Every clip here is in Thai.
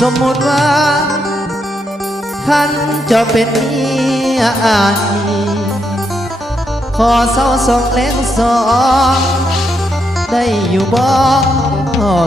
สมมุติว่าท่านจะเป็นเมียอายขอเศร้าสองแรงสองได้อยู่บ่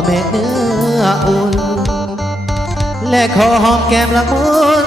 แม่เนื้ออุ่น และขอหอมแก้มละมุน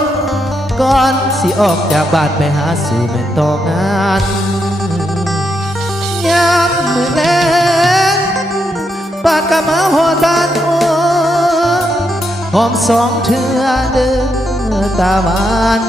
ก่อนสิออกจากบ้านไปหาสู่แม่ตอกงานยามมือแลงปากกะมาหัวตาโต หอมสองเทือเดือตาหวาน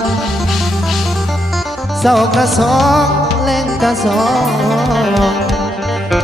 เศร้ากระสองเล่งกระสอง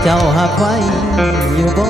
เจ้าหักไว้อยู่บ่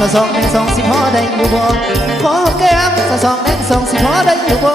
สะสองแดงสองสิพอได้อยู่บ่ขอหอมแก้มสะสองแดงสองสิพอได้อยู่บ่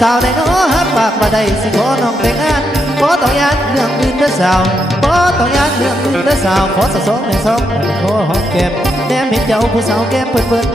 สาวได้น้อหักปากมาได้สิขอน้องแต่งงานขอต้องยานเรื่องอื่นเด้อสาวขอต้องยานเรื่องอื่นเด้อสาวขอสะสองแดงสองขอหอมแก้มแนมเห็นเจ้าผู้สาวแก้มเปิดเปิด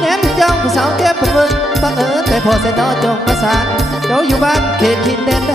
แนมเห็นเจ้าผู้สาวแก้มเปิดเปิดบังเอิญแต่พอเสร็จแล้วจงประสานเจ้าอยู่บ้านเขตทินแดนใด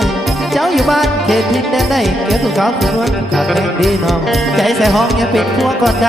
เจ้าอยู่บ้านเขตทินแดนใดเกี่ยวกับเขาคือนวลขาดแรงดีน้อง ใจใส่ห้องยังเป็นครัวก่อนใจ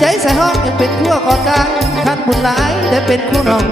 ใจใส่ห้องยังเป็นครัวก่อนกาขันบุญหลายได้เป็นครูน้อง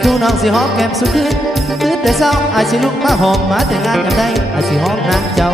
ครูน้องสิหอมแก้มสุดคืนตื่นแต่เช้าอาจสิลุกมาหอมมาแต่งานกันได้อาจสิหอมนางเจ้า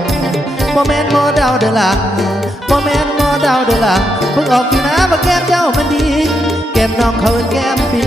บ่แมนโมเดาเด้อล่ะบ่แมนโมเดาเด้อล่ะเพิ่งออกอยู่นะมาแก้มเจ้ามันดี แก้มน้องเขาแก้มปี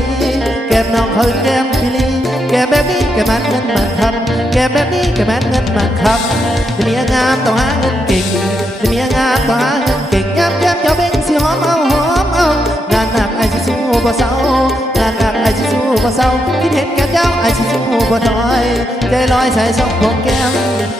แก้มน้องเขาแก้มปีลีแกแบบนี้แกมันเงินมันคำแกแบบนี้แกมันเงินมันคำจะมีงามต้องหาเงินเก่งจะมีงามต้องหาเงินเก่งย้ำย้ำย้ำเบ่งสิหอมเอาหอมเอางานหนักไอ้สิสู้บ่เศร้างานหนักไอ้สิสู้บ่เศร้าคิดเห็นแก้มเจ้าไอ้สิสู้บ่ถอยใจลอยใส่สองพวงแก้ม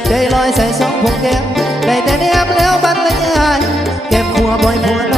ใจลอยใส่สองพวงแก้มได้แต่แนบแล้วบัดละยายเก็บขัวบ่อยผัว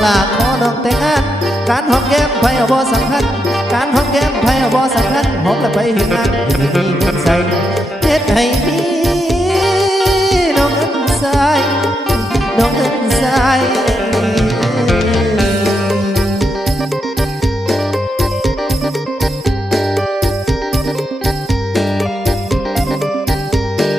หลากได้น้องหมอน้องแต่งงาน การหอมแก้มไพ่เอาบ่สำคัญ การหอมแก้มไพ่เอาบ่สำคัญหอมแล้วไปเห็นงานไม่มีเงินใส่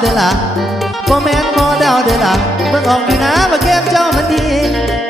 เด้อล่ะบ่แม่นหมอดาวเด้อล่ะเบิ่งออกอยู่นะว่าแก้มเจ้ามันดี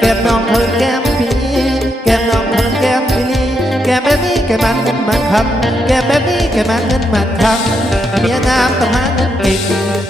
แก้มน้องเพิ่นแก้มปีแก้มน้องเพิ่นแก้มปีลีแก้มแบบนี้แก้มมันเงินมันคำแก้มแบบนี้แก้มมันเงินมันคำเมียงามต้องหาเงินเก่ง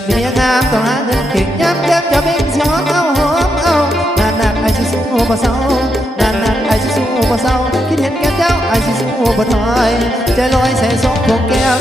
เมียงามต้องหาเงินเก่งย้ำย้ำย้ำเองสิหอมเอาหอมเอานานนักไอ้สิสู้บ่เศร้านานนักไอ้สิสู้บ่เศร้า ดเห็นแก้มเจ้าไอ้สิสู้บ่ถอยใจลอยใส่สองพวงแก้ม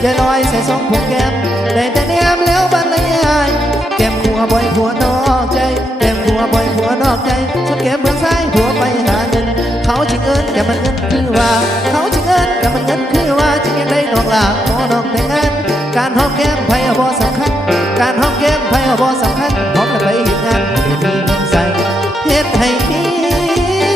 ใจลอยใส่สองพวงแก้มได้แต่แนมแล้วบันละยายแก้มหัวบ่อยหัวนอกใจแก้มหัวบ่อยหัวนอกใจส่วนแก้มเบื้องซ้ายหัวไปหาเงินเขาจิงเอินแก้มมันเงินคือว่าเขาจิงเอินแก้มมันเงินคือว่าจึงยังได้นอกหลาขอนองแต่งงานการหอมแก้มไพ่บ่สำคัญการหอมแก้มไพ่บ่สำคัญ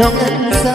น้องเงินใส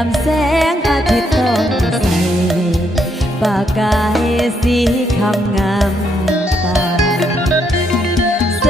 ามแสงอาทิตย์ตอนสีปากกายสีคำงามตา เส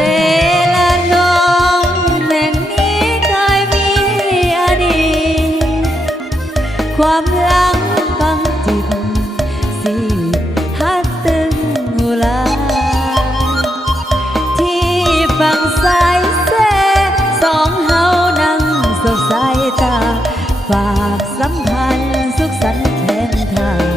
ลานองแม่งนี้เคยมีอดีตความหลังฟังจิตสี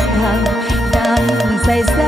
ดทางน้ำใสใส